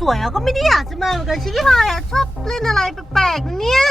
สวยอะก็ไม่ได้อยากจะมาเหมือนกันชิคกี้พายอะชอบเล่นอะไรแปลกๆเนี่ย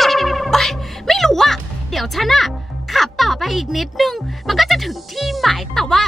ไม่รู้อะเดี๋ยวฉันอะขับต่อไปอีกนิดนึง มันก็จะถึงที่หมายแต่ว่า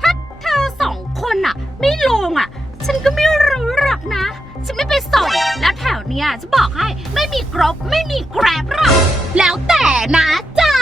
ถ้าเธอสองคนอะไม่ลงอะฉันก็ไม่รู้หรอกนะ ฉันไม่ไปส่งแล้วแถวเนี้ยจะบอกให้ไม่มีกรบไม่มีแกร็บหรอกแล้วแต่นะจ๊ะ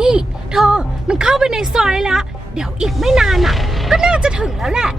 นี่เธอมันเข้าไปในซอยแล้ว เดี๋ยวอีกไม่นานอะก็น่าจะถึงแล้วแหละ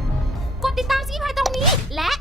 กดติดตามซีพายตรงนี้และ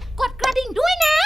ดกระดิ่งด้วยนะ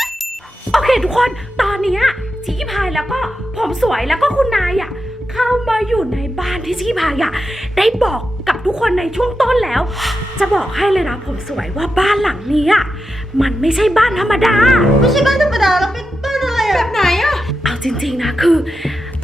โอเคทุกคนตอนเนี้ยชีพายแล้วก็ผมสวยแล้วก็คุณนายอะเข้ามาอยู่ในบ้านที่ชีพายอะได้บอกกับทุกคนในช่วงต้นแล้ว จะบอกให้เลยนะผมสวยว่าบ้านหลังนี้อะมันไม่ใช่บ้านธรรมดา ไม่ใช่บ้านธรรมดาแล้วเป็นบ้านอะไรอะแบบไหนอะเอาจริงๆนะคือ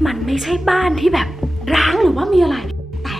มันไม่ใช่บ้านที่แบบร้างหรือว่ามีอะไร แต่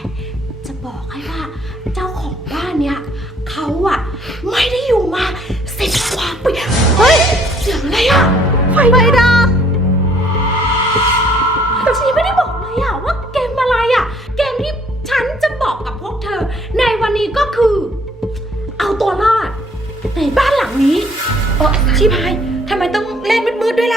จะบอกให้ว่าเจ้าของบ้านเนี้ยเขาอะไม่ได้อยู่มาสิบกว่าปี ไม่ได้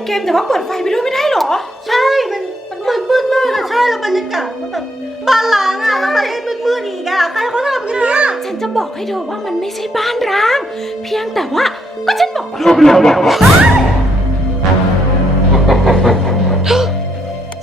นเกมแต่ว่าเปิดไฟไปด้วยไม่ได้เหรอ ใช่ มันมันมืดมืดมากอะใช่แล้วบรรยากาศก็แบบบ้านล้างอะแล้วมาเล่นมืดมืดๆอีกอะใครเขาทำกันเนี่ยฉันจะบอกให้เธอว่ามันไม่ใช่บ้านร้าง เพียงแต่ว่าก็ฉันบอกเธอ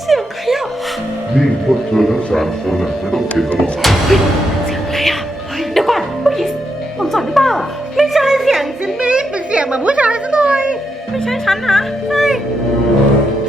เสียงใครอะนี่พวกเธอทั้งสามคนน่ะไม่ต้องเขียนตลอดเฮ้ยเสียงอะไรอะเฮ้ยเดี๋ยวก่อนเมื่อกี้ผมสอนหรือเปล่า ไม่ใช่เสียงฉันไม่ได้เป็นเสียงแบบผู้ชายซะหน่อย ไม่ใช่ฉันนะใช่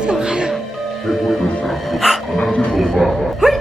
เสียงใครอะให้พวกเธอสามคนมานั่งที่โซฟาเฮ้ย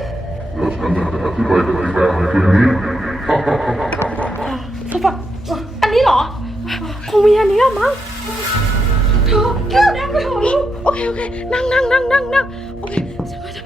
แล้วฉันน่ะจะอธิบายกติกาในเกมนี้โซฟาอันนี้เหรอคงมีอันนี้อะมั้งเธอแค่นั่งไปเถอะลูกโอเคโอเคนั่งนั่งนั่งนั่งนั่งโอเคฉันก็จะ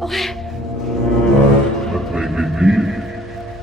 โอเคและในเกมนี้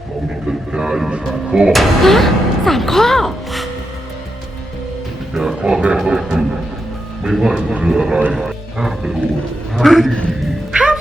เรามีกติกาอยู่สามข้อฮะสามข้อ กติกาข้อแรกก็คือไม่ว่าจะเจออะไรห้ามกระโดดห้ามวิ่งหนีห้าม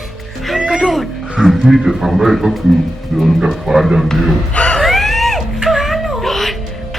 ห้ามกระโดดสิ่งที่จะทำได้ก็คือเดินกับฟ้าอย่างเดียวคลานเหรอ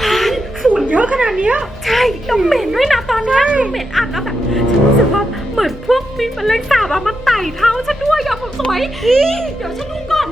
คลานฝุ่นเยอะขนาดเนี้ยใช่แล้วเหม็นด้วยนะตอนเนี้ยคือเหม็นอัดแล้วแบบฉันรู้สึกว่าเหมือนพวกมีแมลงสาบอะมาไต่เท้าฉันด้วยอะผมสวยอีเดี๋ยวฉันดูก่อน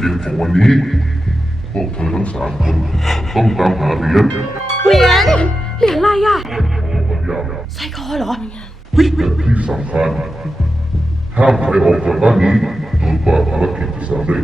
เล่นเกมของวันนี้ พวกเธอทั้งสามคนต้องตามหาเหรียญเหรียญเหรียญอะไรอะพยายามสร้อยคอเหรอและที่สำคัญห้ามใครออกจากบ้านนี้จนกว่าภารกิจจะสำเร็จ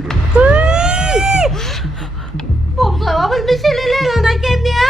ผมสวยว่ามันไม่ใช่เล่นๆแล้วนะเกมเนี้ย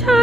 ใช่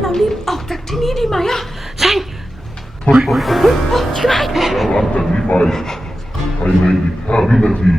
เรารีบออกจากที่นี่ดีไหมอะใช่เฮ้ยโอ้ชิคกี้พายแล้วหลังจากนี้ไปภายในอีกห้าวินาที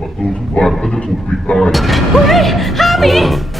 ประตูทุกบานก็จะถูกปิดตายเฮ้ยห้าปี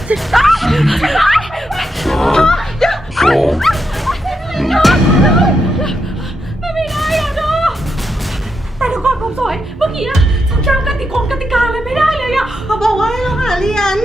สิบสามสิบสามไม่ไม่ได้อะเธอแต่เดี๋ยวก่อนผมสวย เมื่อกี้อะฉันจำกติกงกติกาอะไรไม่ได้เลยอะเขาบอกว่าให้เราหาเหรียญ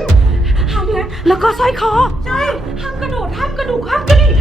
ห้ามเลยแล้วก็สร้อยคอ ใช่ ห้ามกระโดด ห้ามกระดูก ห้ามกระดิก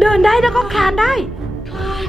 เดินได้แล้วก็คลานได้ คลาน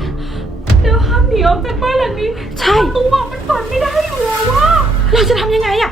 เดี๋ยวห้ามหนีออกจากบ้านหลังนี้ใช่ ประตัวมันเปิดไม่ได้อยู่แล้วว่า เราจะทำยังไงอะ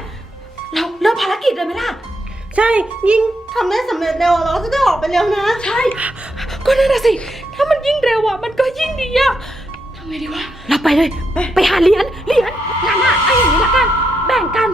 เราเริ่มภารกิจเลยไหมล่ะ ใช่ ยิ่งทำได้สำเร็จเร็วเราก็จะได้ออกไปเร็วนะ ใช่ ก็นั่นน่ะสิ ถ้ามันยิ่งเร็วอะ มันก็ยิ่งดีอะทำไงดีวะ เราไปเลย ไปไปหาเหรียญเหรียญงั้นอะไอ้อย่างนี้ละกัน แบ่งกัน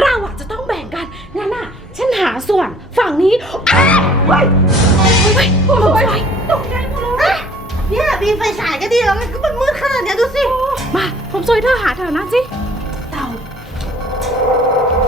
เราอะจะต้องแบ่งกันงั้นอะฉันหาส่วนฝั่งนี้อ้าวเฮ้ยเฮ้ยเฮ้ยโอ้ยตกใจหมดเลย เนี่ยมีไฟฉายก็ดีแล้วไงก็มันมืดขนาดเนี้ยดูสิ มา ผมช่วยเธอหาแถวนั้นสิเต่า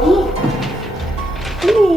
นี่ไม่มี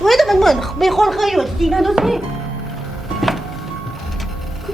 เฮ้ยแต่มันเหมือนมีคนเคยอยู่จริงๆนะดูสิ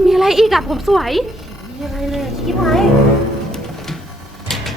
มีอะไรอีกอะผมสวยมีอะไรเลยชิคกี้พาย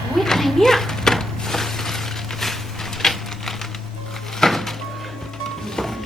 อุ๊ยไหนเนี่ย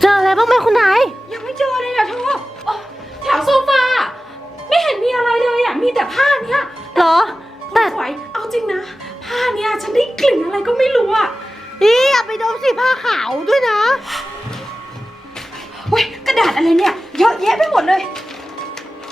เจออะไรบ้างไหมคุณนาย ยังไม่เจอเลยอะเธออ๋อแถวโซฟา ไม่เห็นมีอะไรเลยอะมีแต่ผ้าเนี้ยเหรอแต่แต่ สวย เอาจริงนะ ผ้าเนี้ยฉันได้กลิ่นอะไรก็ไม่รู้อะนี่อย่าไปดมสิผ้าขาวด้วยนะเฮ้ยกระดาษอะไรเนี่ย เยอะแยะไปหมดเลย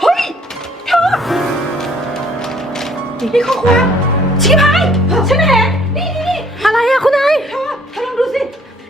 เฮ้ยเธอนี่ข้อความชี้พายฉันเห็นนี่นี่นี่อะไรอะคุณนายเธอเธอลองดูสิ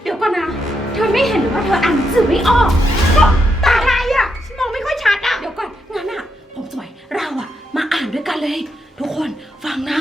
เดี๋ยวก่อนนะ เธอไม่เห็นหรือว่าเธออ่านหนังสือไม่ออกก็ตาอะไรอะฉันมองไม่ค่อยชัดอะเดี๋ยวก่อนงั้นอะผมสวยเราอะมาอ่านด้วยกันเลย ทุกคนฟังนะ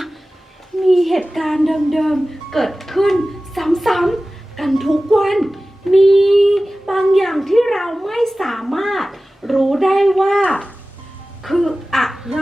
มีเหตุ การณ์เดิมๆ เกิดขึ้นซ้ำๆกันทุกวัน มีบางอย่างที่เราไม่สามารถรู้ได้ว่า คืออะไร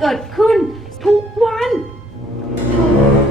เกิดขึ้นทุกวัน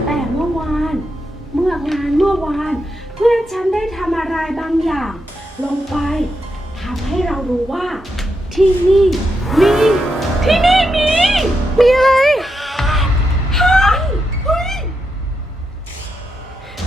แต่เมื่อวาน เมื่องานเมื่อวาน เพื่อนฉันได้ทำอะไรบางอย่าง ลงไปทำให้เรารู้ว่า ที่นี่มี ที่นี่มี มีอะไร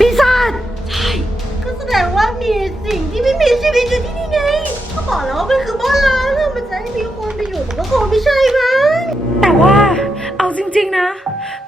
ปีศาจใช่ ก็แสดงว่ามีสิ่งที่ไม่มีชีวิตอยู่ที่นี่ไง ก็บอกแล้วว่ามันคือบ้านล้างอะมันจะให้มีคนไปอยู่มันก็คงไม่ใช่มั้งแต่ว่าเอาจริงๆนะ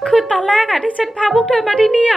คือตอนแรกอะที่ฉันพาพวกเธอมาที่เนี่ย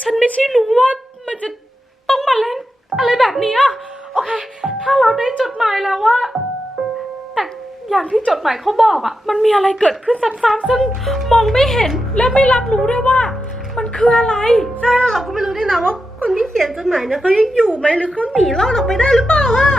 ฉันไม่ใช่รู้ว่ามันจะต้องมาเล่นอะไรแบบนี้อะโอเค ถ้าเราได้จดหมายแล้วว่า แต่อย่างที่จดหมายเขาบอกอะมันมีอะไรเกิดขึ้นซ้ำๆซึ่งมองไม่เห็นและไม่รับรู้ด้วยว่ามัน คืออะไร ใช่แล้วเราก็ไม่รู้ด้วยนะว่าคนที่เขียนจดหมายเนี่ยเขายังอยู่ไหมหรือเขาหนีรอดออกไปได้หรือเปล่าอะ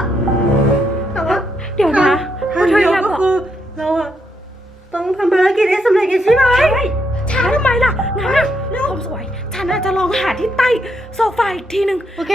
แต่ว่าเดี๋ยวนะทางเดียวก็คือเราอะต้องทำภารกิจให้สำเร็จกันใช่ไหมใช่ช้าทำไมล่ะงั้นอะผมสวย ฉันอาจจะลองหาที่ใต้โซฟาอีกทีหนึ่งโอเค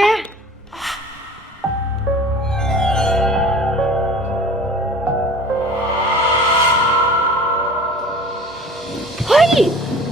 เฮ้ย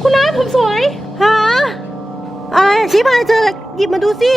คุณนายผมสวยฮะ อะไรอะชี้พายเจออะไรหยิบมาดูสิ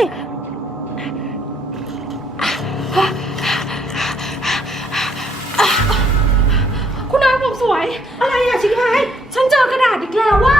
คุณนายผมสวย อะไรอะชิคายฉันเจอกระดาษอีกแล้วว่า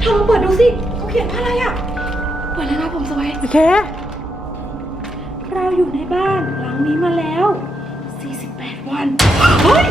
เธอลองเปิดดูสิเขาเขียนว่าอะไรอะเปิดเลยนะผมสวย โอเค เราอยู่ในบ้านหลังนี้มาแล้ว 48 วัน เฮ้ย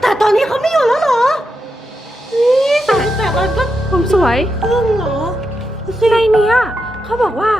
แต่ตอนนี้เขาไม่อยู่แล้วเหรอนี่สามสิบแปดวันก็ ผมสวยครึ่งเหรอดูสิในเนี้ยเขาบอกว่า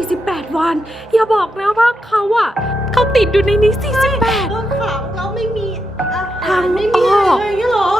48 วัน อย่าบอกนะว่าเขาอะเขาติดอยู่ในนี้ 48โดนขังแล้วไม่มีอาทาหางรไม่มีออะอกไรอย่างเงี้ยเหรอ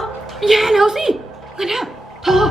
แย่แล้วสิงั้นเนี่ยเธอ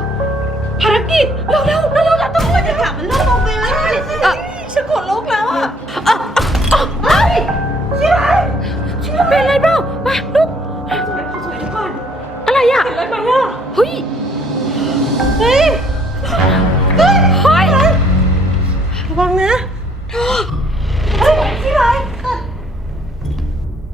ภารกิจเร็วเร็วเร็วเร็วเราต้องบรรยากาศมันเริ่มลงไปแล้วใช่ใช่เอ่อฉันกดลุกแล้วอะ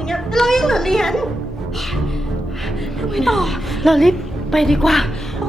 องอย่างเงี้ยแต่เรายังเหลือเหรียญทำไมต่อ เรารีบไปดีกว่า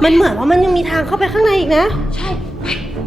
มันเหมือนว่ามันยังมีทางเข้าไปข้างในอีกนะ ใช่ไป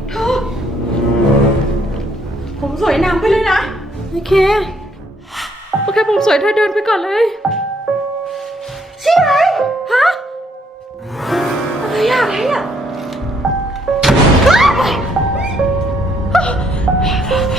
เธอผมสวยนำไปเลยนะ โอเค โอเค ผมสวยเธอเดินไปก่อนเลยใช่ไหมฮะอะไรอะอะไรอะ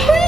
เฮ้ย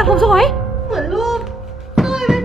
อะไรอะผมสวย เหมือนรูปเฮ้ยมัน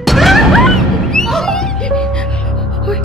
เฮ้ย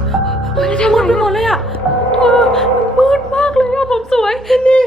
เฮ้ยทำมืดไปหมดเลยอะเธอมันมืดมากเลยอะผมสวย นี่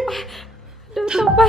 เดินต่อไป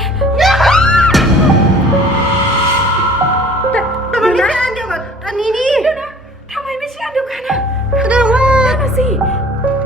แต่แต่มันไม่ใช่อันเดียวกับอันนี้นี่เดี๋ยวนะทำไมไม่ใช่อันเดียวกันอะแสดงว่านั่นน่ะสิ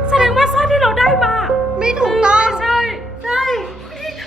แสดงว่าสร้อยที่เราได้มา ไม่ถูกต้อง ใช่ใช่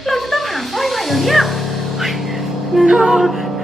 เราจะต้องหาสร้อยใหม่เหรอเนี่ยเฮ้ยเรา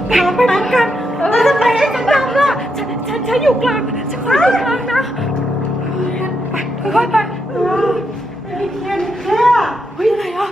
เราไปพร้อมกันเราจะไปให้ฉันนำล่ะฉันฉันฉันอยู่กลางฉันขออยู่กลางนะไปค่อยๆไปมีเทียนแค่เฮ้ยอะไรอะ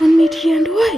มันมีเทียนด้วย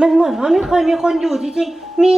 มันเหมือนว่าไม่เคยมีคนอยู่จริงๆ มี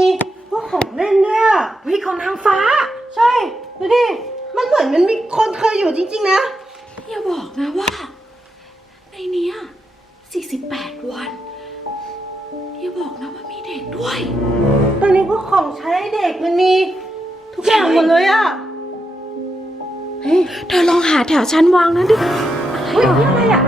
พวกของเล่นด้วยอะเฮ้ยของนางฟ้า ใช่ ดูดิ มันเหมือนมันมีคนเคยอยู่จริง ๆ นะ อย่าบอกนะว่า เลยอะ เฮ้ยเธอลองหาแถวชั้นวางนั้นดิเฮ้ยนี่อะไรอะ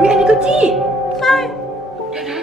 วิอันนี้ก็จี้ใช่เดี๋ยวนะ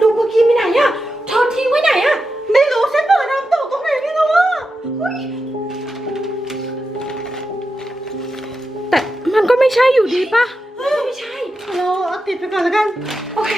ลูกเมื่อกี้ไปไหนอะเธอทิ้งไว้ไหนอะ ไม่รู้ฉันเปิดทำตกตรงไหนไม่รู้อะเฮ้ยแต่มันก็ไม่ใช่อยู่ดีป่ะไม่ใช่เราเอาติดไปก่อนแล้วกัน โอเค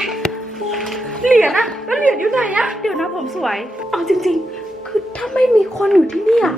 เหรียญอะแล้วเหรียญอยู่ไหนอะเดี๋ยวนะผมสวย เอาจริง ๆ คือถ้าไม่มีคนอยู่ที่เนี่ย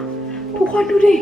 ทุกคนดูดิ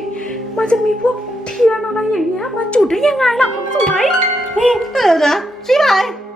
มันจะมีพวกเทียนอะไรอย่างเงี้ยมาจุดได้ยังไงล่ะผมสวยนี่เดี๋ยวนะใช่ไหม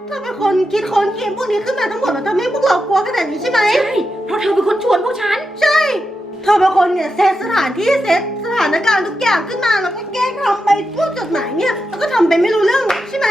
เธอเป็นคนคิดค้นเกมพวกนี้ขึ้นมาทั้งหมดแล้วทำให้พวกเรากลัวขนาดนี้ใช่ไหมใช่เพราะเธอเป็นคนชวนพวกฉัน ใช่ เธอเป็นคนเนี่ยเซตสถานที่เซตสถานการณ์ทุกอย่างขึ้นมาแล้วก็แกล้งทำไปพวกจดหมายเนี่ยแล้วก็ทำไปไม่รู้เรื่องใช่ไหม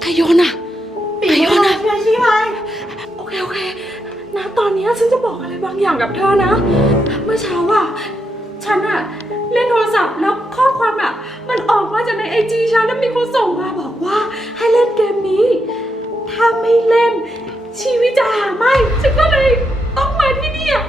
ใครโยนอะใครโยนอะใช่ใช่ไหมโอเคโอเค ตอนเนี้ยฉันจะบอกอะไรบางอย่างกับเธอนะ เมื่อเช้าอะฉันอะเล่นโทรศัพท์แล้วข้อความอะมันออกมาจากในไอจีฉันแล้วมีคนส่งมาบอกว่า ให้เล่นเกมนี้ ถ้าไม่เล่น ชีวิตจะหาไม่ ฉันก็เลยต้องมาที่นี่อะ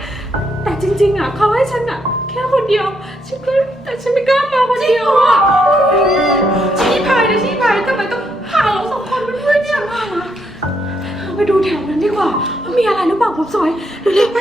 แต่จริงๆอะเขาให้ฉันอะแค่คนเดียว ฉันก็ สวยเร็วๆไป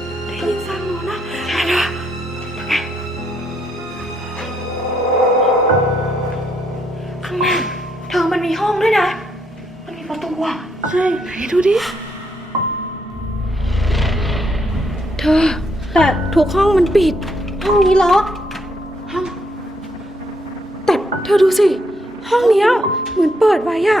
องเนี้ยเหมือนเปิดไว้อะ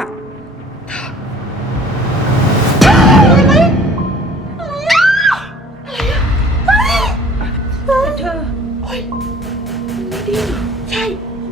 อะไรไหมอะไรอะอะไรอะเธอโอ้ยมันไม่ดีเหรอใช่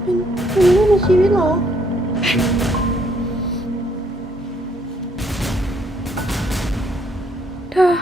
เป็นเป็นเรื่องในชีวิตเหรอ เธอ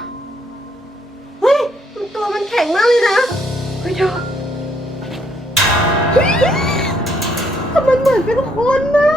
นน่ะ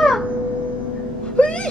เฮ้ย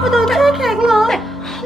ประตูแช่แข็งเหรอ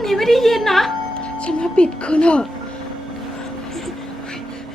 นี่ไม่ได้เย็นนะ ฉันว่าปิดคืนเถอะ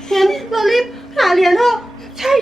เห็นเรารีบหาเหรียญเถอะใช่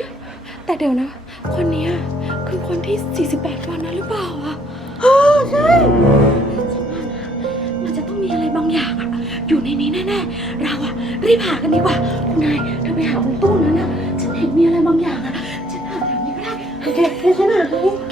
แต่เดี๋ยวนะ คนนี้คือคนที่ 48 วันนั้นหรือเปล่าอะเออใช่มันจะต้องมีอะไรบางอย่างอยู่ในนี้แน่ๆ เราอะรีบหากันดีกว่า คุนายเธอไปหาบนตู้นั้นนะฉันเห็นมีอะไรบางอย่างอะ Kerja.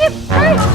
Skip! Hurry!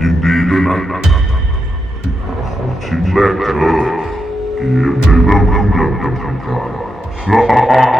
ยินดีด้วยนะชิ้นแรกเธอเกมในเริ่มเริ่มเริ่มทำการ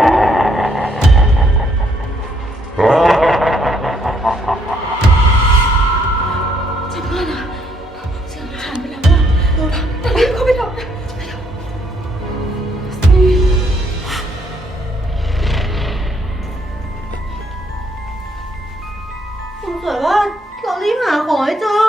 รีบหาของให้เจอ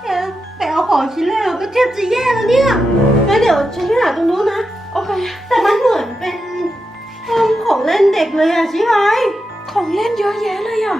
แกไปเอาของชิ้นแรกก็แทบจะแย่แล้วเนี่ยงั้นเดี๋ยวฉันไปหาตรงนู้นนะ โอเค แต่มันเหมือนเป็นห้องของเล่นเด็กเลยอะชิบายของเล่นเยอะแยะเลยอะ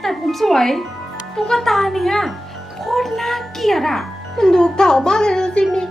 แต่ผมสวย ตุ๊กตาเนี่ยโคตรน่าเกลียดอะมันดูเก่ามากเลยนะจริมี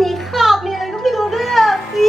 มีคราบมีอะไรก็ไม่รู้ด้วยอะสิ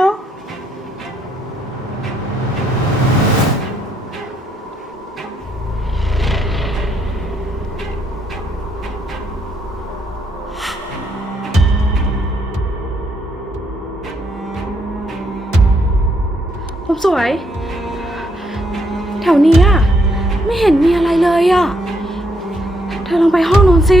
ธอลองไปห้องนอนสิ